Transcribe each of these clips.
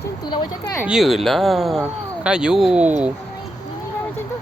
macam tu lah awak cakap kan? Yelah. Kayu. Ini lah macam tu.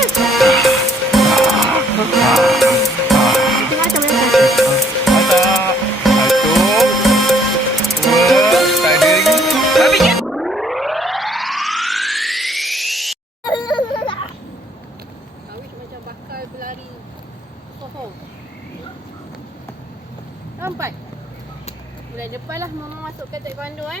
Bulan depan lah mama masuk ke taekwondo eh.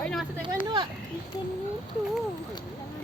Awik nak masuk taekwondo tak?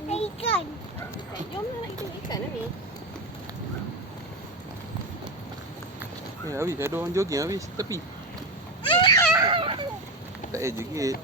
Ikan. Eh, jom lah nak tengok ikan lah ni. Eh, Awi, ada orang jogging Awi tepi. Tak payah jegit.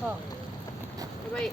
Oh. Baik.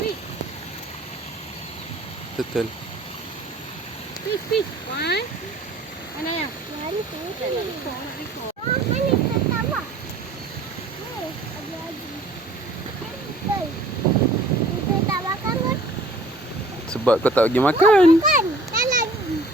Awik, Betul. fish, fish. One. Mana yang? Tu. Oh, pertama. Oh, ada lagi. Betul. Kita tak makan pun. Sebab kau tak pergi makan. Kan? Dah lagi.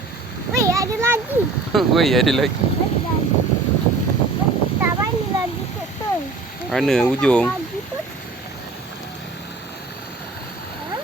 Weh, ada lagi. Weh, ada lagi. Ada lagi. Tak mana lagi betul. Mana ujung? Lagi pun. Ha?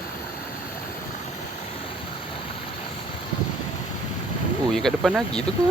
Yang kat depan lagi tu ke?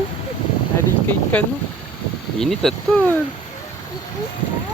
Ada ikan-ikan tu. Ini betul.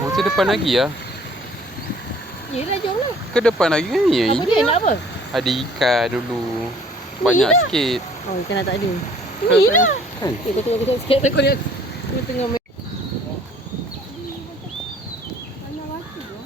Oh, macam depan lagi lah. Yelah, jom lah. Ke depan lagi kan? Ya, Apa ini dia nak apa? ada ikan dulu. Banyak lah. sikit. Oh, ikan dah tak ada. Kan? Ni lah. Kan? Okay, kau tengok kejap sikit. Takut dia main. Mana mati tu?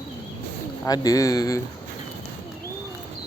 Ada.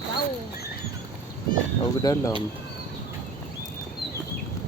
Tahu. Tahu ke dalam.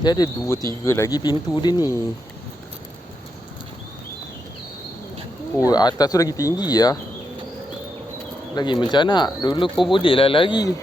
Dia ada dua tiga lagi pintu dia ni. Oh, atas tu lagi tinggi ya. Lagi mencanak. Dulu kau boleh lah lagi.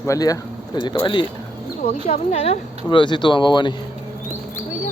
Balik lah. Tu cakap balik. Oh, kejar penat lah. Tu pula situ orang bawah ni. Je.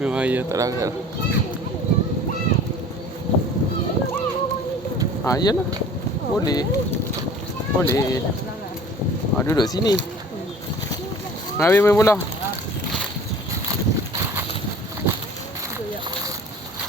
Memang ayah tak larat. Ha, iyalah. Boleh. Boleh. Ha, duduk sini. Habis main bola. Duduk je.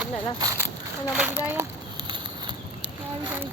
Penat lah. Kau nak bagi gaya. Mari, mari.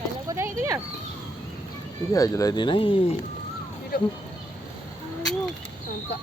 Anak kau naik tu ya? Biar je lah dia naik. Duduk. Nampak.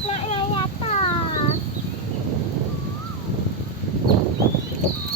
Nak naik atas.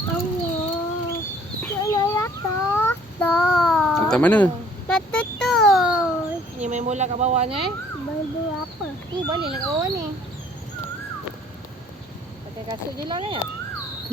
Allah. Nak naik atas. Entah mana? Dah tutup. Ni main bola kat bawah ni eh. Baju apa? Ni baliklah kat bawah ni. Pakai kasut je lah kan ya?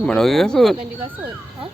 Mana orang kasut? Bukakan dia kasut. Ha?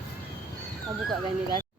Kau bukakan dia kasut.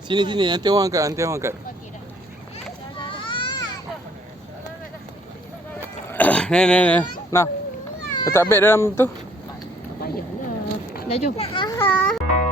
Sini sini nanti orang angkat, nanti orang angkat. Okey dah. ni ni ni. Nah. Letak beg dalam tu. Payahlah. Dah jom. Aha.